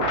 U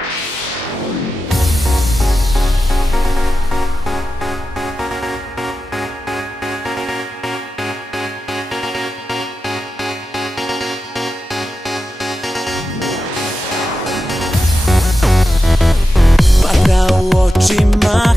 očima,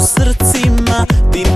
srcima Tim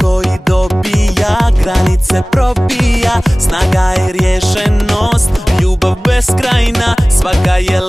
granice probija. Snaga je rješenost, ljubav beskrajna Svaka je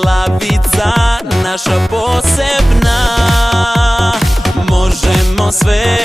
naša posebna. Možemo sve,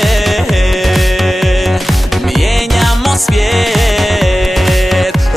mijenjamo svijet.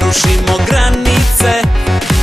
Rušimo granice,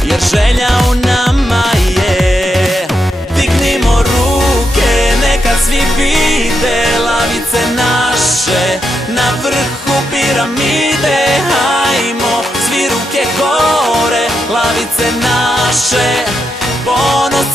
jer želja u nama je. Dignimo ruke, neka svi vide Lavice naše, na vrhu piramide Hajmo, svi ruke gore Lavice naše,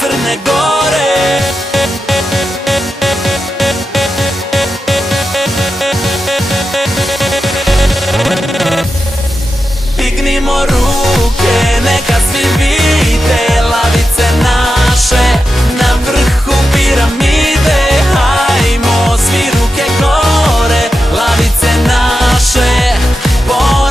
Crne Gore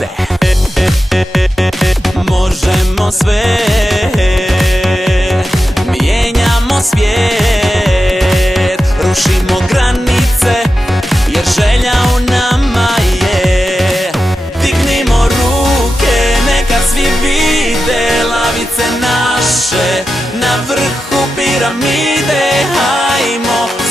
Lavice Možemo sve Mijenjamo svijet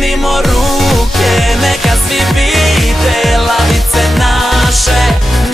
Dignimo ruke, neka svi vide Lavice naše,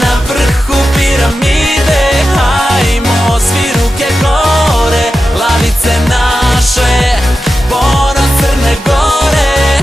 na vrhu piramide Hajmo, svi ruke gore Lavice naše, ponos Crne Gore.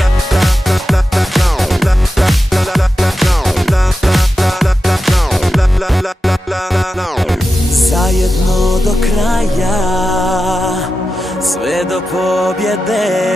Zajedno do kraja Sve do pobjede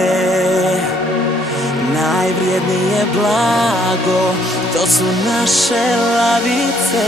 najvrijednije blago To su naše lavice.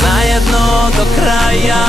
Zajedno do kraja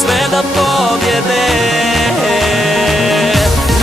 Sve da pobjede.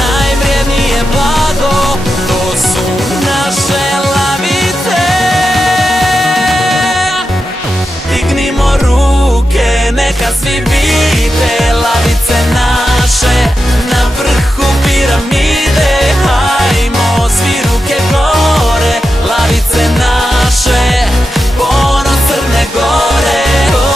Najvrijednije blago To su naše lavice. Dignimo ruke Neka svi vide Lavice naše na vrhu.